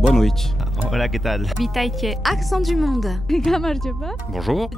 Boa noite. Hola, ¿qué tal? Accent du monde. Bonjour.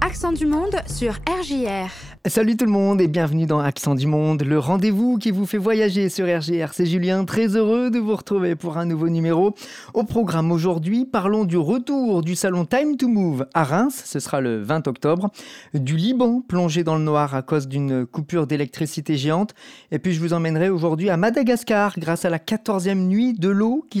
Accent du monde sur RJR. Salut tout le monde et bienvenue dans Accent du Monde, le rendez-vous qui vous fait voyager sur RGR. C'est Julien, très heureux de vous retrouver pour un nouveau numéro. Au programme aujourd'hui, parlons du retour du salon Time to Move à Reims, ce sera le 20 octobre, du Liban plongé dans le noir à cause d'une coupure d'électricité géante, et puis je vous emmènerai aujourd'hui à Madagascar grâce à la 14e nuit de l'eau qui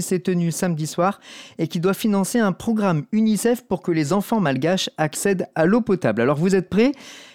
s'est tenue samedi soir et qui doit financer un programme UNICEF pour que les enfants malgaches accèdent à l'eau potable. Alors vous êtes prêts?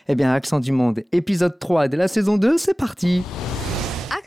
Eh bien, Accent du Monde, épisode 3 de la saison 2, c'est parti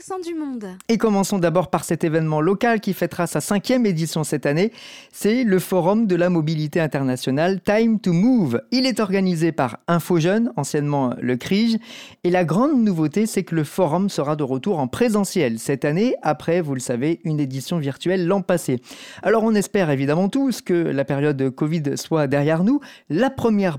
Du monde. Et commençons d'abord par cet événement local qui fêtera sa cinquième édition cette année. C'est le Forum de la mobilité internationale Time to Move. Il est organisé par InfoJeune, anciennement le CRIJ. Et la grande nouveauté, c'est que le forum sera de retour en présentiel cette année, après, vous le savez, une édition virtuelle l'an passé. Alors on espère évidemment tous que la période Covid soit derrière nous. La première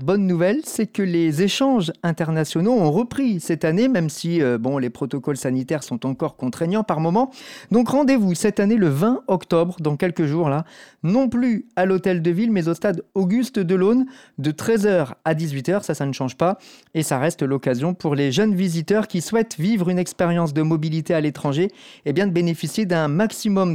bonne nouvelle, c'est que les échanges internationaux ont repris cette année, même si euh, bon, les protocoles sanitaires sont encore contraignants par moment. Donc rendez-vous cette année le 20 octobre, dans quelques jours là, non plus à l'hôtel de ville, mais au stade Auguste Delaune, de 13h à 18h, ça ça ne change pas, et ça reste l'occasion pour les jeunes visiteurs qui souhaitent vivre une expérience de mobilité à l'étranger, et eh bien de bénéficier d'un maximum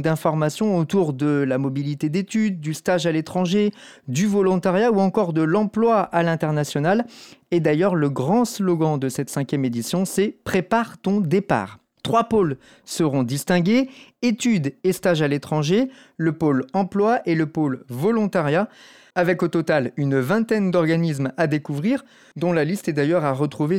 d'informations autour de la mobilité d'études, du stage à l'étranger, du volontariat ou encore de l'emploi à l'international. Et d'ailleurs, le grand slogan de cette cinquième édition, c'est Prépare ton départ. Trois pôles seront distingués, études et stages à l'étranger, le pôle emploi et le pôle volontariat, avec au total une vingtaine d'organismes à découvrir, dont la liste est d'ailleurs à retrouver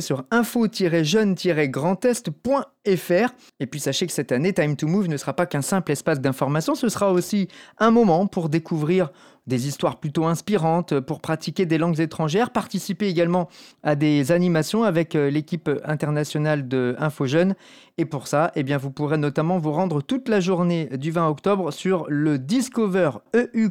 sur info-jeune-grandest.fr. Et puis sachez que cette année, Time to Move ne sera pas qu'un simple espace d'information, ce sera aussi un moment pour découvrir des histoires plutôt inspirantes pour pratiquer des langues étrangères, participer également à des animations avec euh, l'équipe internationale de Info Jeunes. Et pour ça, eh bien, vous pourrez notamment vous rendre toute la journée du 20 octobre sur le Discover EU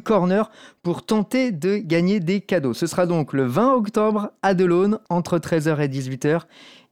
Corner pour tenter de gagner des cadeaux. Ce sera donc le 20 octobre à Delaune entre 13h et 18h.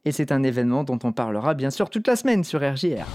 Et c'est un événement dont on parlera bien sûr toute la semaine sur RJR.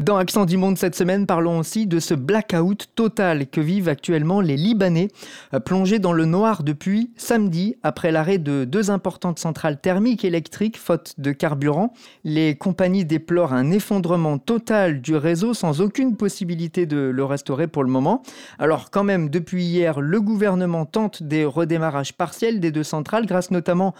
Dans Accent du monde cette semaine, parlons aussi de ce blackout total que vivent actuellement les Libanais, euh, plongés dans le noir depuis samedi après l'arrêt de deux importantes centrales thermiques électriques faute de carburant. Les compagnies déplorent un effondrement total du réseau sans aucune possibilité de le restaurer pour le moment. Alors quand même, depuis hier, le gouvernement tente des redémarrages partiels des deux centrales grâce notamment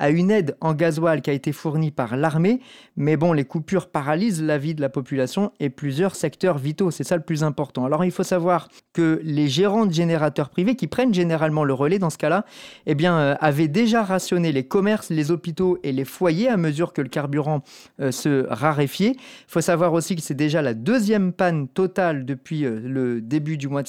à une aide en gasoil qui a été fournie par l'armée. Mais bon, les coupures paralysent la vie de la population et plusieurs secteurs vitaux. C'est ça le plus important. Alors il faut savoir que les gérants de générateurs privés qui prennent généralement le relais dans ce cas-là, eh bien, euh, avaient déjà rationné les commerces, les hôpitaux et les foyers à mesure que le carburant euh, se raréfiait. Il faut savoir aussi que c'est déjà la deuxième panne totale depuis euh, le début du mois de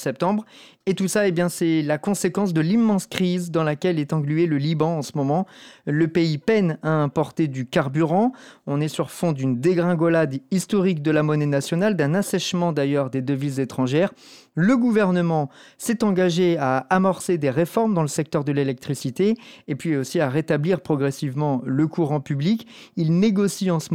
septembre. Et tout ça, eh bien, c'est la conséquence de l'immense crise dans laquelle est englué le Liban en ce moment. Le pays peine à importer du carburant. On est sur fond d'une dégringolade historique de la monnaie nationale, d'un assèchement d'ailleurs des devises étrangères. Le gouvernement s'est engagé à amorcer des réformes dans le secteur de l'électricité et puis aussi à rétablir progressivement le courant public. Il négocie en ce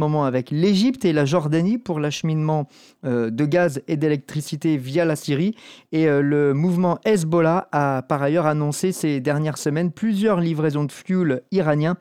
moment avec l'Égypte et la Jordanie pour l'acheminement euh, de gaz et d'électricité via la Syrie. Et euh, le mouvement Hezbollah a par ailleurs annoncé ces dernières semaines plusieurs livraisons de fuel iranien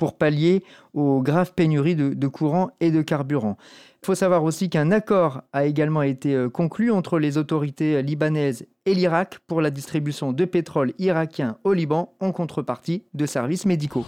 pour pallier aux graves pénuries de courant et de carburant. Il faut savoir aussi qu'un accord a également été euh, conclu entre les autorités libanaises et l'Irak pour la distribution de pétrole irakien au Liban en contrepartie de services médicaux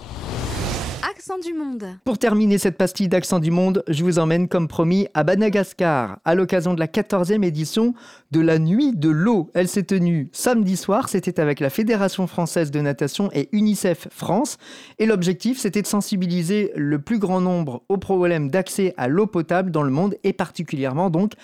Pour terminer cette pastille d'accent du monde, je vous emmène comme promis à Madagascar, à l'occasion de la 14e édition de la Nuit de l'eau. Elle s'est tenue samedi soir, c'était avec la Fédération française de natation et UNICEF France. Et l'objectif, c'était de sensibiliser le plus grand nombre aux problèmes d'accès à l'eau potable dans le monde et particulièrement donc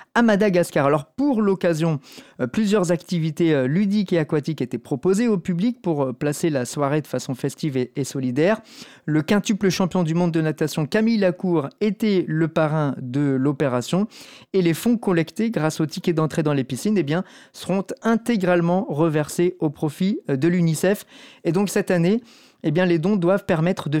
à Madagascar. Alors pour l'occasion, euh, plusieurs activités euh, ludiques et aquatiques étaient proposées au public pour euh, placer la soirée de façon festive et solidaire. Le quintuple champion du monde de natation Camille Lacour était le parrain de l'opération et les fonds collectés grâce au ticket d'entrée dans les piscines eh bien, seront intégralement reversés au profit de l'UNICEF. Et donc cette année, eh bien, les dons doivent permettre de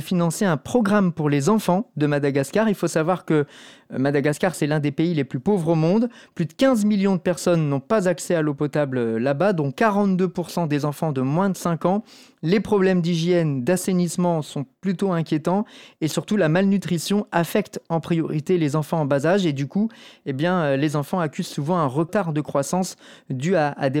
financer un programme pour les enfants de Madagascar. Il faut savoir que euh, Madagascar, c'est l'un des pays les plus pauvres au monde. Plus de 15 millions de personnes n'ont pas accès à l'eau potable euh, là-bas, dont 42% des enfants de moins de 5 ans. Les problèmes d'hygiène, d'assainissement sont plutôt inquiétants et surtout la malnutrition affecte en priorité les enfants en bas âge et du coup, eh bien, euh, les enfants accusent souvent un retard de croissance dû à, des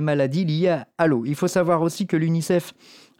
maladies liées à l'eau. Il faut savoir aussi que l'UNICEF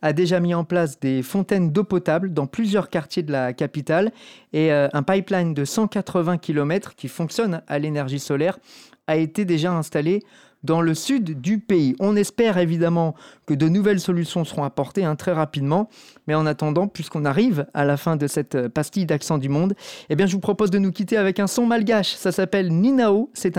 a déjà mis en place des fontaines d'eau potable dans plusieurs quartiers de la capitale et euh, un pipeline de 180 km qui fonctionne à l'énergie solaire a été déjà installé dans le sud du pays. On espère évidemment que de nouvelles solutions seront apportées hein, très rapidement, mais en attendant, puisqu'on arrive à la fin de cette euh, pastille d'accent du monde, eh bien je vous propose de nous quitter avec un son malgache. Ça s'appelle Ninao, c'est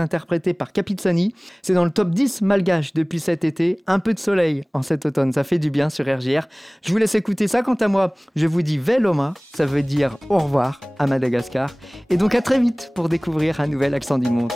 interprété par Capitsani. C'est dans le top 10 malgache depuis cet été. Un peu de soleil en cet automne, ça fait du bien sur RGR. Je vous laisse écouter ça. Quant à moi, je vous dis Veloma, ça veut dire au revoir à Madagascar. Et donc à très vite pour découvrir un nouvel accent du monde.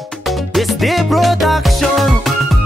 It's the production.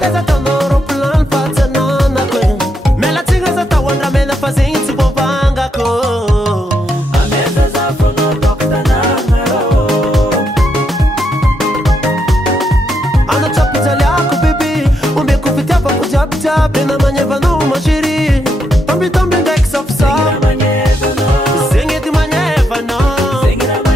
desatando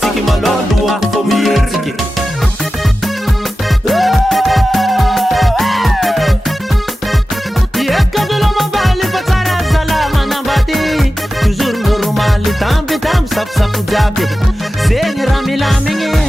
tsika malaloa fa mihetsika iour normaly tamby tamby safosapo jiaby. Zegny raha milamigny.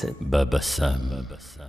That's. Baba Sam. Baba Sam.